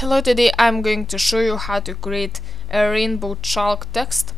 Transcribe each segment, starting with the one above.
Hello, today I'm going to show you how to create a rainbow chalk text.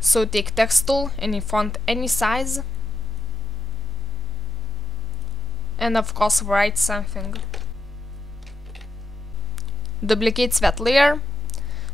So take text tool, any font, any size. And of course write something. Duplicate that layer.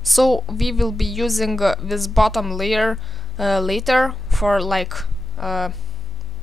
So we will be using uh, this bottom layer uh, later for like uh,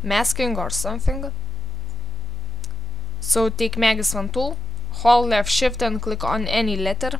masking or something. So take Magic Wand tool hold left shift and click on any letter.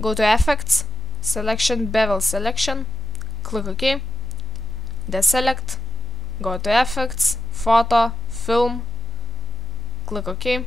Go to effects selection bevel selection click ok. Deselect go to effects photo film click ok.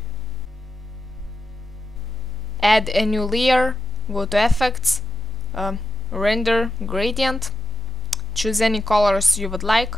Add a new layer go to effects um, render gradient. Choose any colors you would like.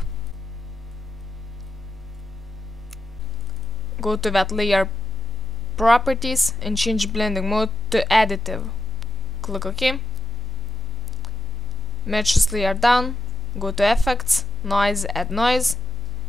Go to that layer properties and change blending mode to additive. Click OK. Match this layer down, go to effects, noise, add noise,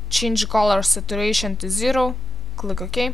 change color saturation to 0, click OK.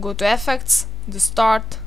Go to effects, distort,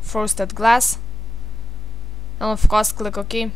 frosted glass, and of course click OK.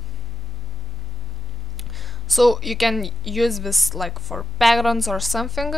So you can use this like for backgrounds or something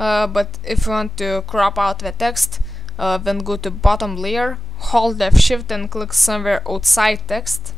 uh, but if you want to crop out the text uh, then go to bottom layer hold left shift and click somewhere outside text.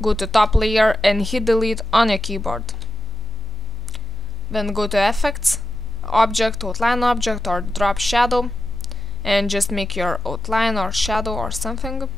Go to top layer and hit delete on your keyboard. Then go to effects object outline object or drop shadow and just make your outline or shadow or something.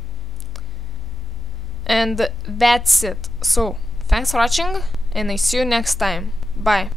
And that's it. So thanks for watching and I see you next time. Bye